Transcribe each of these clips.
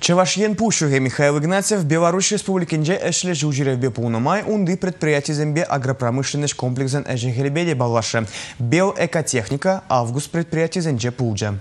Чавашьен Пущуге Михаил Игнатьев Беларусь Республикинже эшле жужиревбе пулнамай унды предприятий зембе агропромышленность комплексен эжехелебеде балашы. Бел экотехника август предприятий зенже пулджа.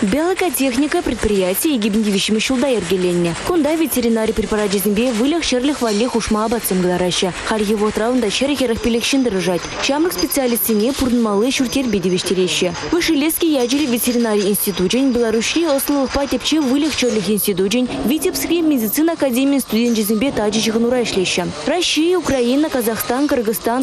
Биологотехника предприятия и Егибендивищем Ишулда Ергеленне. Кунда ветеринари препарат зембе вылях шерлих валех ушма абатсым глараща. Харь его травнда шерехерах пелехшин дорожать. Чамрык специалистине пурнмалы шуртер бедивищтереща. Выше лески яджери ветеринарий институтень Беларусьи ослылых патепче вылях шерлих институтень Витебские медицина академии студент зембе таджичиха нурайшлеща. Россия, Украина, Казахстан, Кыргызстан,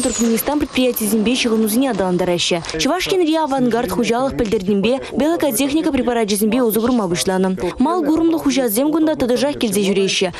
Туркменистан предприятия зембе нузня нузиня даландараща. Чувашкин ри авангард хужалах пальдердембе белокотехника препарат параджизимбе узугурма вышланы. Мал гурумлы хужазем гунда тадыжах келзе жүрейші.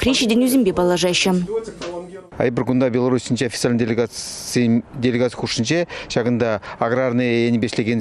Речи ден үзімбе балажайшы. Ай бір күнда Беларусинче официальный делегация делегация хушинче шагында аграрный енбешлеген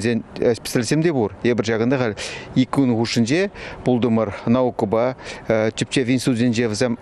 специалистем де бур. Е бір жагында хал екі күн хушинче булдымыр наукаба чүпче институтинче взем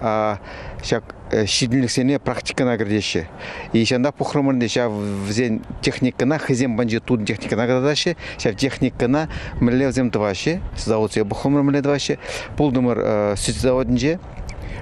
шак шидилік сене практикана кірдеші. И шанда пухрымырды ша взен техникана хызем банжи тут техникана кірдаші, ша техникана міле взем тваші, завод се бухрымыр міле тваші, булдымыр сүт заводинче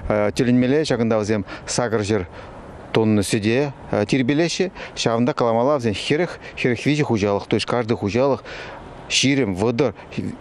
теленмеле шагында взем сагыр жер тонны сиде тербелеші шағында каламала взен херых херых вижи хужалық то есть каждый хужалық ширим выдыр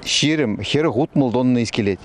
ширим херых утмыл донны искелет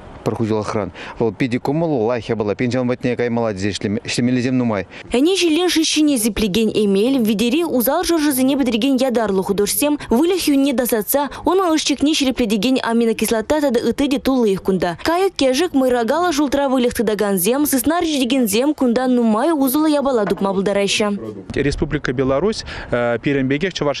прохудил охран. Вот пиди кумулу лайхе была, пенжан батне каймала здесь шлемелезем нумай. Они жилен шишине зиплеген эмель, видери узал жоржызыне бедерген ядарлы художсем, вылях юне досатса, он алышчикне шерепледеген аминокислота тады ытыде тулы их кунда. Кайык кежик мырагала жултра вылях тыдаган зем, сысна реждеген зем кунда нумай узула ябала дукма булдарайша. Республика Беларусь, Перембегех, Чаваш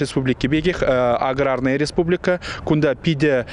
Республики Бегех, аграрная республика, кунда пиде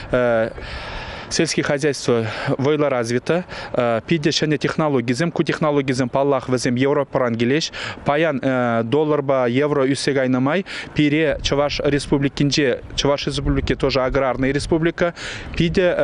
сельское хозяйство войла развито, пиде шене технологии зем, ку технологии зем паллах везем Европа рангелеш, паян доллар ба евро үсег айнамай, пире Чаваш республикинже, Чаваш республики тоже аграрная республика, пиде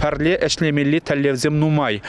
парле эшлемели тәллевзем нумай.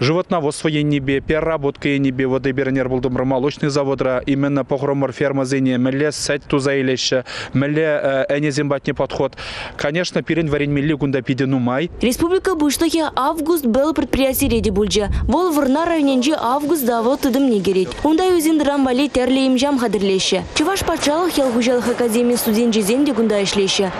Животноводство енебе, переработка енебе, воды бернер булдым молочный заводра, именно погромор ферма зене, меле сәт тузайлеше, меле энезем батне подход. Конечно, пирен варен милли гунда пиде нумай. Республика Буштахи август был предприятие реди бульджа. Вол вырна районенже август давыл тыдым не керет. Ундай үзин драмбали терлеем жам хадырлеше. Чуваш патшалық ялгужалық академия студент жезен де гунда ишлеше.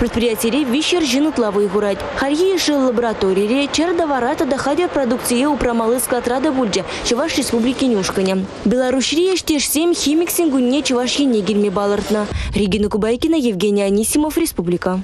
Предприятие вишер жинутлавы гурать. Харьи иши лаборатории чердоварата доходят продукции упрамалы скатрада бульджа. Чуваш республики Нюшканя. Белорусрия штеш 7 химик сингунне Чуваш енегельме балартна. Регина Кубайкина, Евгения Анисимов, Республика.